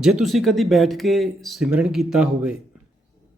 ਜੇ ਤੁਸੀਂ ਕਦੀ ਬੈਠ ਕੇ ਸਿਮਰਨ ਕੀਤਾ ਹੋਵੇ,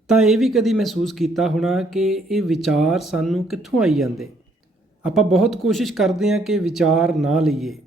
ਤਾਂ ਇਹ ਵੀ ਕਦੀ ਮਹਿਸੂਸ ਕੀਤਾ ਹੋਣਾ ਕਿ ਇਹ ਵਿਚਾਰ ਸਾਨੂੰ ਕਿੱਥੋਂ ਆਈ ਜਾਂਦੇ? ਆਪਾਂ ਬਹੁਤ ਕੋਸ਼ਿਸ਼ ਕਰਦੇ ਹਾਂ ਕਿ ਵਿਚਾਰ ਨਾ ਲਈਏ।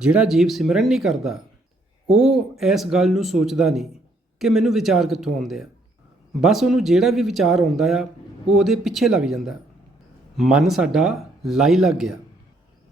ਜਿਹੜਾ ਜੀਵ ਸਿਮਰਨ ਨਹੀਂ ਕਰਦਾ, ਉਹ ਇਸ ਗੱਲ ਨੂੰ ਸੋਚਦਾ ਨਹੀਂ ਕਿ ਮੈਨੂੰ ਵਿਚਾਰ ਕਿੱਥੋਂ ਆਉਂਦੇ ਆ। ਬਸ ਉਹਨੂੰ ਜਿਹੜਾ ਵੀ ਵਿਚਾਰ ਆਉਂਦਾ ਆ, ਉਹ ਉਹਦੇ ਪਿੱਛੇ ਲੱਗ ਜਾਂਦਾ। ਮਨ ਸਾਡਾ ਲਾਈ ਲੱਗ ਗਿਆ।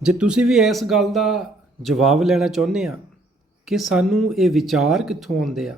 ਜੇ ਤੁਸੀਂ ਵੀ ਇਸ ਗੱਲ ਦਾ ਜਵਾਬ ਲੈਣਾ ਚਾਹੁੰਦੇ ਆ ਕਿ ਸਾਨੂੰ ਇਹ ਵਿਚਾਰ ਕਿੱਥੋਂ ਆਉਂਦੇ ਆ?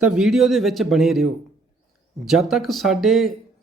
ਤਾਂ ਵੀਡੀਓ ਦੇ ਵਿੱਚ ਬਣੇ ਰਹੋ। ਜਦ ਤੱਕ ਸਾਡੇ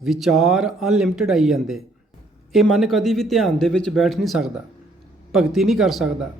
ਵਿਚਾਰ ਅਨਲਿਮਟਿਡ ਆਈ ਜਾਂਦੇ, ਇਹ ਮਨ ਕਦੀ ਵੀ ਧਿਆਨ ਦੇ ਵਿੱਚ ਬੈਠ ਨਹੀਂ ਸਕਦਾ, ਭਗਤੀ ਨਹੀਂ ਕਰ ਸਕਦਾ,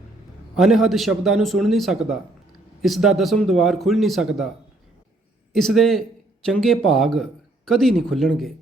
ਅਨਹਦ ਸ਼ਬਦਾਂ ਨੂੰ ਸੁਣ ਨਹੀਂ ਸਕਦਾ ਇਸ ਦਾ ਦਸਮ ਦਵਾਰ ਖੁੱਲ ਨਹੀਂ ਸਕਦਾ ਇਸ ਦੇ ਚੰਗੇ ਭਾਗ ਕਦੀ ਨਹੀਂ ਖੁੱਲਣਗੇ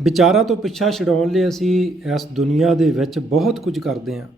ਵਿਚਾਰਾਂ ਤੋਂ ਪਿੱਛਾ ਛਡਾਉਣ ਲਈ ਅਸੀਂ ਇਸ ਦੁਨੀਆ ਦੇ ਵਿੱਚ ਬਹੁਤ ਕੁਝ ਕਰਦੇ ਹਾਂ।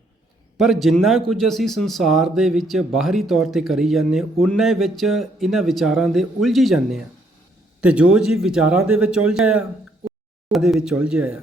ਪਰ ਜਿੰਨਾ ਕੁਝ ਅਸੀਂ ਸੰਸਾਰ ਦੇ ਵਿੱਚ ਬਾਹਰੀ ਤੌਰ ਤੇ ਕਰੀ ਜਾਂਦੇ ਉਹਨਾਂ ਵਿੱਚ ਇਹਨਾਂ ਵਿਚਾਰਾਂ ਦੇ ਉਲਝੀ ਜਾਂਦੇ ਆ ਤੇ ਜੋ ਜੀ ਵਿਚਾਰਾਂ ਦੇ ਵਿੱਚ ਉਲਝਿਆ ਆ ਉਹ ਦੇ ਵਿੱਚ ਉਲਝਿਆ ਆ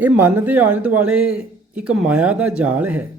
ਇਹ ਮਨ ਦੇ ਆਲੇ ਦੁਆਲੇ ਇੱਕ ਮਾਇਆ ਦਾ ਜਾਲ ਹੈ।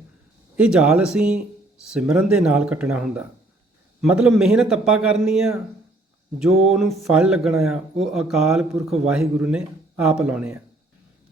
ਇਹ ਜਾਲ ਅਸੀਂ ਸਿਮਰਨ ਦੇ ਨਾਲ ਕੱਟਣਾ ਹੁੰਦਾ। ਮਤਲਬ ਮਿਹਨਤ ਆਪਾਂ ਕਰਨੀ ਆ, ਜੋ ਉਹਨੂੰ ਫਲ ਲੱਗਣਾ ਆ, ਉਹ ਅਕਾਲ ਪੁਰਖ ਵਾਹਿਗੁਰੂ ਨੇ ਆਪ ਲਾਉਣੇ ਆ।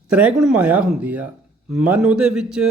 ਤ੍ਰੈਗੁਣ ਮਾਇਆ ਹੁੰਦੀ ਆ। ਮਨ ਉਹਦੇ ਵਿੱਚ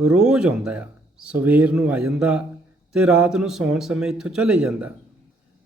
ਰੋਜ਼ ਆਉਂਦਾ ਆ। ਸਵੇਰ ਨੂੰ ਆ ਜਾਂਦਾ ਤੇ ਰਾਤ ਨੂੰ ਸੌਣ ਸਮੇਂ ਇੱਥੋਂ ਚਲੇ ਜਾਂਦਾ।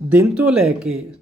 ਦਿਨ ਤੋਂ ਲੈ ਕੇ,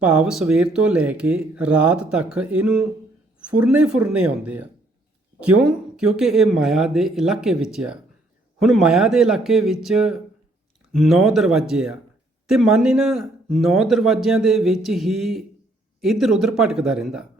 ਭਾਵ ਸਵੇਰ ਤੋਂ ਲੈ ਕੇ ਰਾਤ ਤੱਕ ਇਹਨੂੰ ਫੁਰਨੇ ਫੁਰਨੇ ਆਉਂਦੇ ਆ। ਕਿਉਂ? ਕਿਉਂਕਿ ਇਹ ਮਾਇਆ ਦੇ ਇਲਾਕੇ ਵਿੱਚ ਆ। ਹੁਣ ਮਾਇਆ ਦੇ ਇਲਾਕੇ ਵਿੱਚ ਨੌ ਦਰਵਾਜ਼ੇ ਆ ਤੇ ਮਨ ਇਹਨਾਂ ਨੌ ਦਰਵਾਜ਼ਿਆਂ ਦੇ ਵਿੱਚ ਹੀ ਇੱਧਰ ਉੱਧਰ ਭਟਕਦਾ ਰਹਿੰਦਾ।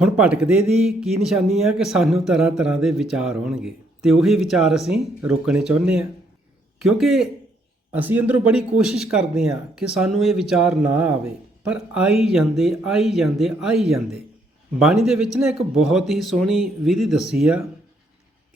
ਹੁਣ ਭਟਕਦੇ ਦੀ ਕੀ ਨਿਸ਼ਾਨੀ ਆ ਕਿ ਸਾਨੂੰ ਤਰ੍ਹਾਂ ਤਰ੍ਹਾਂ ਦੇ ਵਿਚਾਰ ਆਉਣਗੇ ਤੇ ਉਹੀ ਵਿਚਾਰ ਅਸੀਂ ਰੋਕਣੇ ਚਾਹੁੰਦੇ ਆ। ਕਿਉਂਕਿ ਅਸੀਂ ਅੰਦਰੋਂ ਬੜੀ ਕੋਸ਼ਿਸ਼ ਕਰਦੇ ਆ ਕਿ ਸਾਨੂੰ ਇਹ ਵਿਚਾਰ ਨਾ ਆਵੇ, ਪਰ ਆਈ ਜਾਂਦੇ ਆਈ ਜਾਂਦੇ ਆਈ ਜਾਂਦੇ। ਬਾਣੀ ਦੇ ਵਿੱਚ ਨਾ ਇੱਕ ਬਹੁਤ ਹੀ ਸੋਹਣੀ ਵਿਧੀ ਦੱਸੀ ਆ,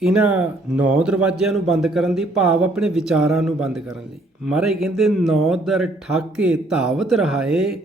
ਇਹਨਾਂ ਨੌ ਦਰਵਾਜ਼ਿਆਂ ਨੂੰ ਬੰਦ ਕਰਨ ਦੀ, ਭਾਵ ਆਪਣੇ ਵਿਚਾਰਾਂ ਨੂੰ ਬੰਦ ਕਰਨ ਲਈ ਮਹਾਰਾਜ ਕਹਿੰਦੇ, ਨੌ ਦਰ ਠਾਕੇ ਧਾਵਤ ਰਹਾਏ,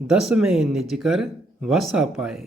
ਦਸਵੇਂ ਨਿਜ ਕਰ ਵਾਸਾ ਪਾਏ।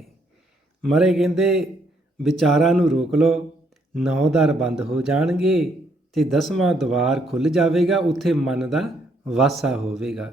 ਮਹਾਰਾਜ ਕਹਿੰਦੇ, ਵਿਚਾਰਾਂ ਨੂੰ ਰੋਕ ਲਓ, ਨੌ ਦਰ ਬੰਦ ਹੋ ਜਾਣਗੇ ਤੇ ਦਸਵਾਂ ਦਵਾਰ ਖੁੱਲ ਜਾਵੇਗਾ, ਉੱਥੇ ਮਨ ਦਾ ਵਾਸਾ ਹੋਵੇਗਾ।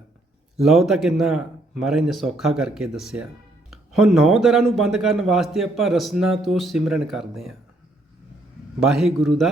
ਲਓ ਤਾਂ ਕਿੰਨਾ ਮਹਾਰਾਜ ਨੇ ਸੌਖਾ ਕਰਕੇ ਦੱਸਿਆ। ਹੁਣ ਨੌ ਦਰਾਂ ਨੂੰ ਬੰਦ ਕਰਨ ਵਾਸਤੇ ਆਪਾਂ ਰਸਨਾ ਤੋਂ ਸਿਮਰਨ ਕਰਦੇ ਹਾਂ। ਵਾਹਿਗੁਰੂ ਦਾ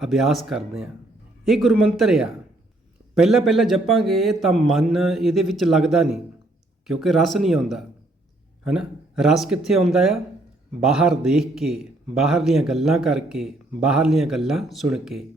ਅਭਿਆਸ ਕਰਦੇ ਆ ਇਹ ਗੁਰਮੰਤਰ ਆ। ਪਹਿਲਾਂ ਪਹਿਲਾਂ ਜਪਾਂਗੇ ਤਾਂ ਮਨ ਇਹਦੇ ਵਿੱਚ ਲੱਗਦਾ ਨਹੀਂ, ਕਿਉਂਕਿ ਰਸ ਨਹੀਂ ਆਉਂਦਾ, ਹਨਾ? ਰਸ ਕਿੱਥੇ ਆਉਂਦਾ ਆ? ਬਾਹਰ ਦੇਖ ਕੇ ਬਾਹਰਲੀਆਂ ਗੱਲਾਂ ਕਰਕੇ ਬਾਹਰਲੀਆਂ ਗੱਲਾਂ ਸੁਣ ਕੇ।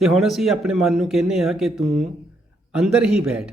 ਤੇ ਹੁਣ ਅਸੀਂ ਆਪਣੇ ਮਨ ਨੂੰ ਕਹਿੰਨੇ ਆ ਕਿ ਤੂੰ ਅੰਦਰ ਹੀ ਬੈਠ,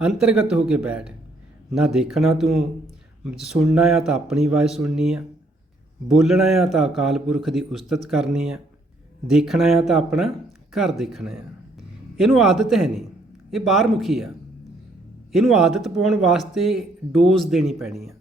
ਅੰਤਰਗਤ ਹੋ ਕੇ ਬੈਠ। ਨਾ ਦੇਖਣਾ ਤੂੰ, ਸੁਣਨਾ ਆ ਤਾਂ ਆਪਣੀ ਆਵਾਜ਼ ਸੁਣਨੀ ਆ। ਬੋਲਣਾ ਆ ਤਾਂ ਅਕਾਲ ਪੁਰਖ ਦੀ ਉਸਤਤ ਕਰਨੀ ਆ। ਦੇਖਣਾ ਆ ਤਾਂ ਆਪਣਾ ਘਰ ਦੇਖਣਾ ਆ। ਇਹਨੂੰ ਆਦਤ ਹੈ ਨਹੀਂ, ਇਹ ਬਾਹਰ ਮੁਖੀ ਆ। ਇਹਨੂੰ ਆਦਤ ਪਾਉਣ ਵਾਸਤੇ ਡੋਜ਼ ਦੇਣੀ ਪੈਣੀ ਆ।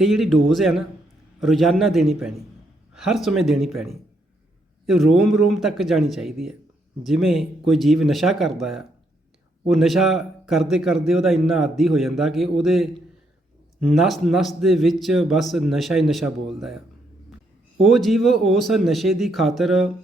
ਇਹ ਜਿਹੜੀ ਡੋਜ਼ ਹੈ ਨਾ, ਰੋਜ਼ਾਨਾ ਦੇਣੀ ਪੈਣੀ, ਹਰ ਸਮੇਂ ਦੇਣੀ ਪੈਣੀ। ਇਹ ਰੋਮ ਰੋਮ ਤੱਕ ਜਾਣੀ ਚਾਹੀਦੀ ਹੈ। ਜਿਵੇਂ ਕੋਈ ਜੀਵ ਨਸ਼ਾ ਕਰਦਾ ਆ, ਉਹ ਨਸ਼ਾ ਕਰਦੇ ਕਰਦੇ ਉਹਦਾ ਇੰਨਾ ਆਦੀ ਹੋ ਜਾਂਦਾ ਕਿ ਉਹਦੇ ਨਸ ਨਸ ਦੇ ਵਿੱਚ ਬਸ ਨਸ਼ਾ ਹੀ ਨਸ਼ਾ ਬੋਲਦਾ ਆ। ਉਹ ਜੀਵ ਉਸ ਨਸ਼ੇ ਦੀ ਖਾਤਰ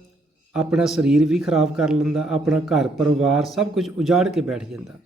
ਆਪਣਾ ਸਰੀਰ ਵੀ ਖਰਾਬ ਕਰ ਲੈਂਦਾ, ਆਪਣਾ ਘਰ, ਪਰਿਵਾਰ ਸਭ ਕੁਝ ਉਜਾੜ ਕੇ ਬੈਠ ਜਾਂਦਾ।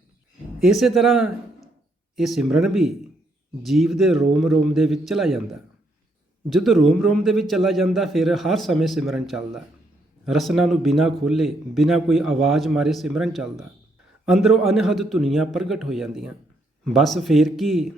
ਇਸੇ ਤਰ੍ਹਾਂ ਇਹ ਸਿਮਰਨ ਵੀ ਜੀਵ ਦੇ ਰੋਮ ਰੋਮ ਦੇ ਵਿੱਚ ਚਲਾ ਜਾਂਦਾ। ਜਦੋਂ ਰੋਮ ਰੋਮ ਦੇ ਵਿੱਚ ਚਲਾ ਜਾਂਦਾ, ਫਿਰ ਹਰ ਸਮੇਂ ਸਿਮਰਨ ਚੱਲਦਾ। ਰਸਨਾ ਨੂੰ ਬਿਨਾ ਖੋਲੇ ਬਿਨਾ ਕੋਈ ਆਵਾਜ਼ ਮਾਰੇ ਸਿਮਰਨ ਚੱਲਦਾ। ਅੰਦਰੋਂ ਅਨਹਦ ਧੁਨੀਆਂ ਪ੍ਰਗਟ ਹੋ ਜਾਂਦੀਆਂ। ਬਸ ਫੇਰ ਕੀ?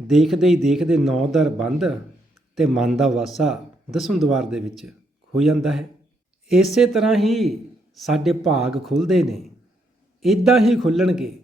ਦੇਖਦੇ ਹੀ ਦੇਖਦੇ ਨੌ ਦਰ ਬੰਦ ਤੇ ਮਨ ਦਾ ਵਾਸਾ ਦਸਮ ਦਵਾਰ ਦੇ ਵਿੱਚ ਹੋ ਜਾਂਦਾ ਹੈ। ਇਸੇ ਤਰ੍ਹਾਂ ਹੀ ਸਾਡੇ ਭਾਗ ਖੁੱਲਦੇ ਨੇ। ਇਦਾਂ ਹੀ ਖੁੱਲਣਗੇ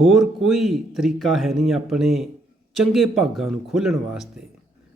ਹੋਰ ਕੋਈ ਤਰੀਕਾ ਹੈ ਨਹੀਂ ਆਪਣੇ ਚੰਗੇ ਭਾਗਾਂ ਨੂੰ ਖੋਲਣ ਵਾਸਤੇ।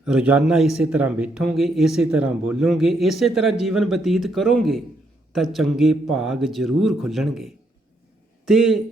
ਰੋਜ਼ਾਨਾ ਇਸੇ ਤਰ੍ਹਾਂ ਬੈਠੋਗੇ, ਇਸੇ ਤਰ੍ਹਾਂ ਬੋਲੋਗੇ, ਇਸੇ ਤਰ੍ਹਾਂ ਜੀਵਨ ਬਤੀਤ ਕਰੋਗੇ, ਤਾਂ ਚੰਗੇ ਭਾਗ ਜ਼ਰੂਰ ਖੁੱਲਣਗੇ ਤੇ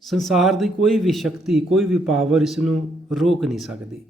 ਸੰਸਾਰ ਦੀ ਕੋਈ ਵੀ ਸ਼ਕਤੀ, ਕੋਈ ਵੀ ਪਾਵਰ ਇਸ ਨੂੰ ਰੋਕ ਨਹੀਂ ਸਕਦੀ।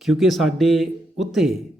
ਕਿਉਂਕਿ ਸਾਡੇ ਉੱਤੇ,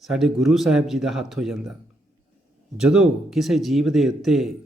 ਸਾਡੇ ਗੁਰੂ ਸਾਹਿਬ ਜੀ ਦਾ ਹੱਥ ਹੋ ਜਾਂਦਾ। ਜਦੋਂ ਕਿਸੇ ਜੀਵ ਦੇ ਉੱਤੇ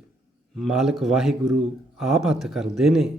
ਮਾਲਕ ਵਾਹਿਗੁਰੂ ਆਪ ਹੱਥ ਕਰਦੇ ਨੇ,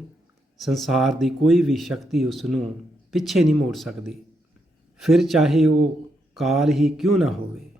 ਸੰਸਾਰ ਦੀ ਕੋਈ ਵੀ ਸ਼ਕਤੀ ਉਸ ਨੂੰ ਪਿੱਛੇ ਨਹੀਂ ਮੋੜ ਸਕਦੀ। ਫਿਰ ਚਾਹੇ ਉਹ ਕਾਲ ਹੀ ਕਿਉਂ ਨਾ ਹੋਵੇ।